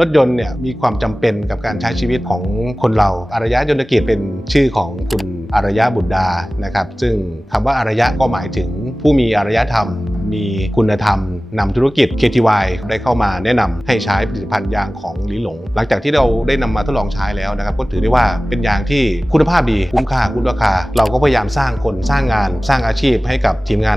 รถยนต์เนี่ยมีความจำเป็นกับการใช้ชีวิตของคนเรา อารยะยนตกิจเป็นชื่อของคุณอารยะบุตรดานะครับ ซึ่งคำว่าอารยะก็หมายถึงผู้มีอารยธรรม มีคุณธรรมนำธุรกิจ KTY ได้เข้ามาแนะนำให้ใช้ผลิตภัณฑ์ยางของหลีหลง หลังจากที่เราได้นำมาทดลองใช้แล้วนะครับก็ถือได้ว่าเป็นยางที่คุณภาพดีคุ้มค่าคุ้มราคา เราก็พยายามสร้างคนสร้างงานสร้างอาชีพให้กับทีมงาน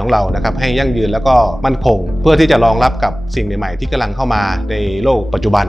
ของเรานะครับให้ยั่งยืนแล้วก็มั่นคง เพื่อที่จะรองรับกับสิ่งใหม่ๆ ที่กำลังเข้ามาในโลกปัจจุบัน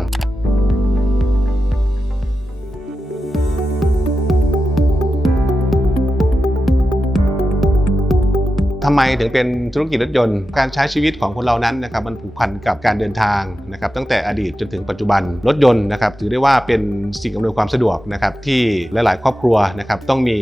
ทำไมถึงเป็นธุรกิจรถยนต์ การใช้ชีวิตของคนเรานั้นนะครับมันผูกพันกับการเดินทางนะครับตั้งแต่อดีตจนถึงปัจจุบันรถยนต์นะครับถือได้ว่าเป็นสิ่งอำนวยความสะดวกนะครับที่หลาย ๆ ครอบครัวนะครับต้องมี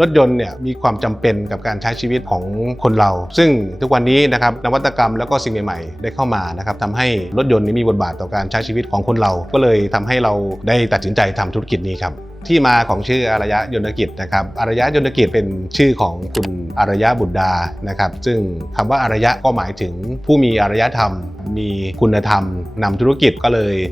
รถยนต์เนี่ยมีความจำเป็นกับการใช้ชีวิตของคนเรา ซึ่งทุกวันนี้นะครับนวัตกรรมแล้วก็สิ่งใหม่ ๆ ได้เข้ามานะครับทำให้รถยนต์นี้มีบทบาทต่อการใช้ชีวิตของคนเรา ก็เลยทำให้เราได้ตัดสินใจทำธุรกิจนี้ครับ ที่มาของชื่ออารยะยนตกิจนะครับอารยะยนตกิจเป็นชื่อของคุณอารยะบุตรดานะครับ ซึ่งคำว่าอารยะก็หมายถึงผู้มีอารยธรรม มีคุณธรรมนำธุรกิจก็เลย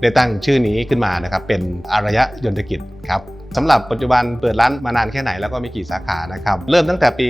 ได้ตั้งชื่อนี้ขึ้นมานะครับ เป็นอารยะยนตกิจครับ สำหรับปัจจุบันเปิดร้านมานานแค่ไหนแล้วก็มีกี่สาขานะครับเริ่มตั้งแต่ปี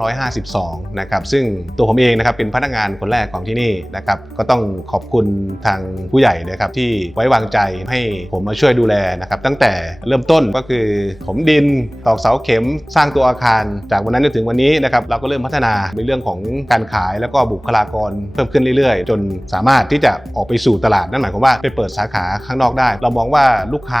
2552 นะครับซึ่งตัวผมเองนะครับเป็นพนักงานคนแรกของที่นี่นะครับก็ต้องขอบคุณทางผู้ใหญ่นะครับที่ไว้วางใจให้ผมมาช่วยดูแลนะครับตั้งแต่เริ่มต้นก็คือผมดินตอกเสาเข็มสร้างตัวอาคาร จากวันนั้นจนถึงวันนี้นะครับเราก็เริ่มพัฒนาในเรื่องของการขายแล้วก็บุคลากรเพิ่มขึ้นเรื่อยๆ จนสามารถที่จะออกไปสู่ตลาดนั่นหมายความว่าไปเปิดสาขาข้างนอกได้ เรามองว่าลูกค้า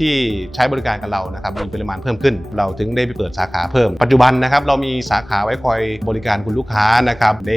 ที่ใช้บริการกับเรานะครับมีปริมาณเพิ่มขึ้น เราถึงได้ไปเปิดสาขาเพิ่ม ปัจจุบันนะครับเรามีสาขาไว้คอยบริการคุณลูกค้านะครับใน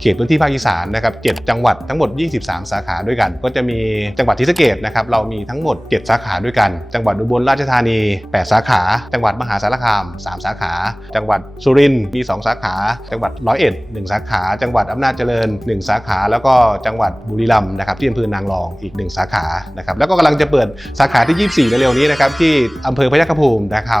เขตพื้นที่ภาคอีสานนะครับ7จังหวัดทั้งหมด 23 สาขาด้วยกัน ก็จะมีจังหวัดศรีสเกษนะครับเรามีทั้งหมด 7 สาขาด้วยกัน จังหวัดอุบลราชธานี 8 สาขา จังหวัดมหาสารคาม 3 สาขา จังหวัดสุรินทร์มี 2 สาขา จังหวัดร้อยเอ็ดหนึ่งสาขา จังหวัดอำนาจเจริญ 1 สาขา แล้วก็จังหวัดบุรีรัมย์นะครับที่อำเภอนางรองอีก 1 สาขานะครับแล้วก็กำลังจะเปิดสาขาที่ 24 เร็วๆนี้นะครับที่อำเภอพยัคฆภูมินะครั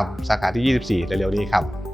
บสาขาที่ 24 เร็วๆนี้ครับ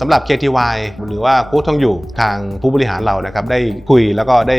สำหรับ KTY หรือว่าโค้ชทองอยู่ทางผู้บริหารเรานะครับได้คุยแล้วก็ได้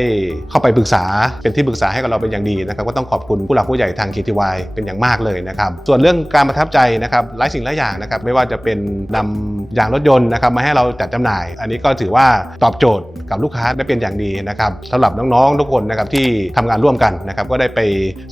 เข้าไปปรึกษาเป็นที่ปรึกษาให้กับเราเป็นอย่างดีนะครับก็ต้องขอบคุณผู้หลักผู้ใหญ่ทาง KTY เป็นอย่างมากเลยนะครับส่วนเรื่องการประทับใจนะครับหลายสิ่งหลายอย่างนะครับไม่ว่าจะเป็นนำยางรถยนต์นะครับมาให้เราจัดจำหน่าย อันนี้ก็ถือว่าตอบโจทย์กับลูกค้าได้เป็นอย่างดีนะครับสำหรับน้องๆทุกคนนะครับที่ทำงานร่วมกันนะครับก็ได้ไป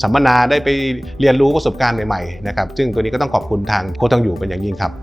สัมมนาได้ไปเรียนรู้ประสบการณ์ใหม่ๆนะครับซึ่งตัวนี้ก็ต้องขอบคุณทางโค้ชทองอยู่เป็นอย่างยิ่งครับ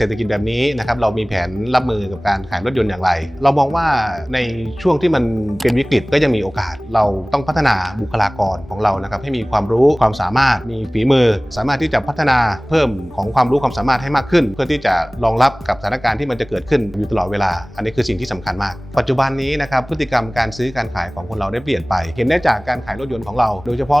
เศรษฐกิจแบบนี้นะครับเรามีแผนรับมือกับการขายรถยนต์อย่างไร เรามองว่าในช่วงที่มันเป็นวิกฤตก็ยังมีโอกาส เราต้องพัฒนาบุคลากรของเรานะครับให้มีความรู้ความสามารถมีฝีมือ สามารถที่จะพัฒนาเพิ่มของความรู้ความสามารถให้มากขึ้น เพื่อที่จะรองรับกับสถานการณ์ที่มันจะเกิดขึ้นอยู่ตลอดเวลา อันนี้คือสิ่งที่สำคัญมาก ปัจจุบันนี้นะครับพฤติกรรมการซื้อการขายของคนเราได้เปลี่ยนไป เห็นได้จากการขายรถยนต์ของเรา โดยเฉพาะ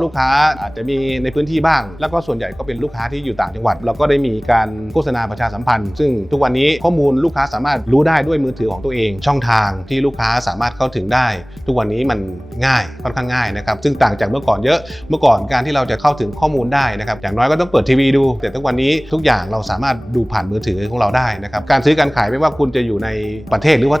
ลูกค้าอาจจะมีในพื้นที่บ้าง แล้วก็ส่วนใหญ่ก็เป็นลูกค้าที่อยู่ต่างจังหวัด เราก็ได้มีการโฆษณาประชาสัมพันธซึ่งทุกวันนี้ข้อมูลลูกค้าสามารถรู้ได้ด้วยมือถือของตัวเอง ช่องทางที่ลูกค้าสามารถเข้าถึงได้ ทุกวันนี้มันง่ายค่อนข้างง่ายนะครับซึ่งต่างจากเมื่อก่อนเยอะเมื่อก่อนการที่เราจะเข้าถึงข้อมูลได้นะครับอย่างน้อยก็ต้องเปิดทีวีดู แต่ทุกวันนี้ทุกอย่างเราสามารถดูผ่านมือถือของเราได้นะครับการซื้อการขายไม่ว่าคุณจะอยู่ในประเทศหรือว่า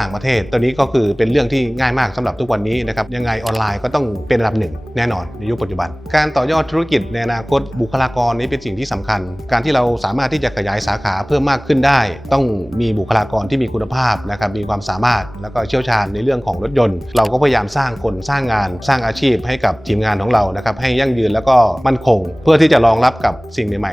ต่างประเทศ ตัวนี้ก็คือเป็นเรื่องที่ง่ายมากสำหรับทุกวันนี้นะครับยังไงออนไลน์ก็ต้องเป็นอันดับหนึ่งแน่นอนในยุคปัจจุบัน การต่อยอดธุรกิจในอนาคตบุคลากรนี้เป็นสิ่งที่สำคัญ การที่เราสามารถที่จะขยายสาขาเพิ่มมากขึ้นได้ ต้องมีบุคลากรที่มีคุณภาพนะครับมีความสามารถแล้วก็เชี่ยวชาญในเรื่องของรถยนต์ เราก็พยายามสร้างคนสร้างงานสร้างอาชีพให้กับทีมงานของเรานะครับให้ยั่งยืนแล้วก็มั่นคง เพื่อที่จะรองรับกับสิ่งใหม่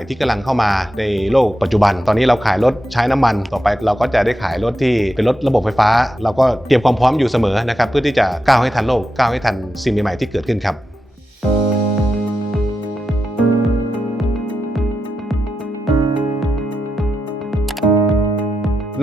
ๆที่กำลังเข้ามาในโลกปัจจุบัน ตอนนี้เราขายรถใช้น้ำมันต่อไป เราก็จะได้ขายรถที่เป็นรถระบบไฟฟ้า เราก็เตรียมความพร้อมอยู่เสมอนะครับเพื่อที่จะก้าวให้ทันโลกก้าวให้ทันสิ่งใหม่ๆที่เกิดขึ้นครับ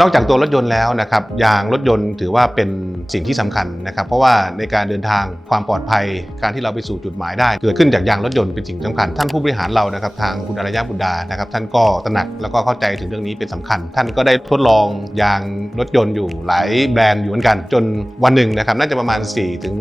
นอกจากตัวรถยนต์แล้วนะครับยางรถยนต์ถือว่าเป็นสิ่งที่สำคัญนะครับ เพราะว่าในการเดินทางความปลอดภัย การที่เราไปสู่จุดหมายได้ เกิดขึ้นจากยางรถยนต์เป็นสิ่งสำคัญ ท่านผู้บริหารเรานะครับทางคุณอารยะบุดานะครับท่านก็ตระหนักแล้วก็เข้าใจถึงเรื่องนี้เป็นสำคัญ ท่านก็ได้ทดลองยางรถยนต์อยู่หลายแบรนด์อยู่เหมือนกัน จนวันหนึ่งนะครับน่าจะประมาณ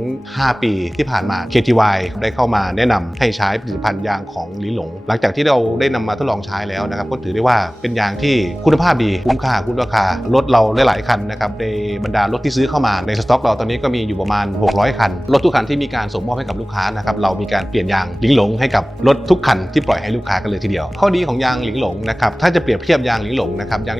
4-5ปีที่ผ่านมา KTY ได้เข้ามาแนะนำให้ใช้ผลิตภัณฑ์ยางของหลีหลง หลังจากที่เราได้นำมาทดลองใช้แล้วนะครับก็ถือได้ว่าเป็นยางที่คุณภาพดีคุ้มค่าคุ้มราคารถเราหลายๆคันนะครับในบรรดารถที่ซื้อเข้ามาในสต็อกเราตอนนี้ก็มีอยู่ประมาณ 600 คัน รถทุกคันที่มีการส่งมอบให้กับลูกค้านะครับเรามีการเปลี่ยนยางหลิงหลงให้กับรถทุกคันที่ปล่อยให้ลูกค้ากันเลยทีเดียว ข้อดีของยางหลิงหลงนะครับถ้าจะเปรียบเทียบยางหลิงหลงนะครับยางห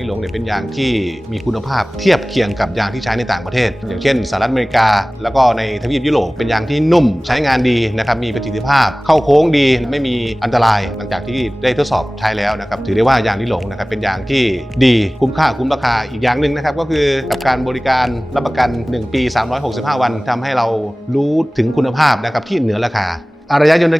ลิงหลงเนี่ยเป็นยางที่มีคุณภาพเทียบเคียงกับยางที่ใช้ในต่างประเทศ อย่างเช่นสหรัฐอเมริกา แล้วก็ในทวีปยุโรปเป็นยางที่นุ่มใช้งานดีนะครับมีประสิทธิภาพ เข้าโค้งดีไม่มีอันตราย หลังจากที่ได้ทดสอบใช้แล้วนะครับถือได้ว่ายางหลิงหลงนะครับเป็นยางที่ดีคุ้มค่าคุ้มราคาอีกอย่างหนึ่งนะครับก็คือกับการบริการรับประกัน 1 ปี 365 วันทำให้เรารู้ถึงคุณภาพนะครับที่เหนือราคา อารยยนต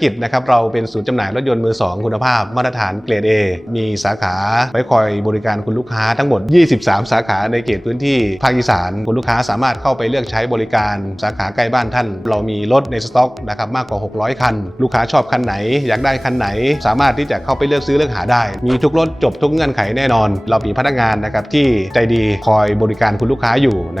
กิจนะครับเราเป็นศูนย์จำหน่ายรถยนต์มือ 2 คุณภาพมาตรฐานเกรด A มีสาขาไว้คอยบริการคุณลูกค้าทั้งหมด 23 สาขาในเขตพื้นที่ภาคอีสาน คุณลูกค้าสามารถเข้าไปเลือกใช้บริการสาขาใกล้บ้านท่าน เรามีรถในสต็อกนะครับมากกว่า 600 คัน ลูกค้าชอบคันไหน อยากได้คันไหน สามารถที่จะเข้าไปเลือกซื้อเลือกหาได้ มีทุกรถจบทุกเงื่อนไขแน่นอน เรามีพนักงานนะครับที่ใจดีคอยบริการคุณลูกค้าอยู่น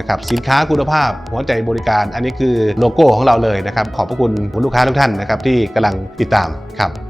ะครับสินค้าคุณภาพหัวใจบริการ อันนี้คือโลโก้ของเราเลยนะครับขอบพระคุณคุณลูกค้าทุกท่านนะครับที่กำลังติดตามครับ